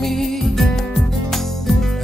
me.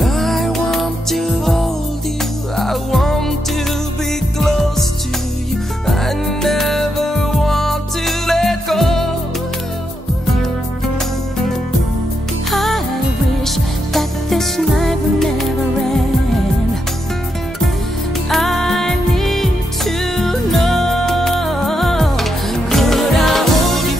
I want to hold you, I want to be close to you. I never want to let go. I wish that this night.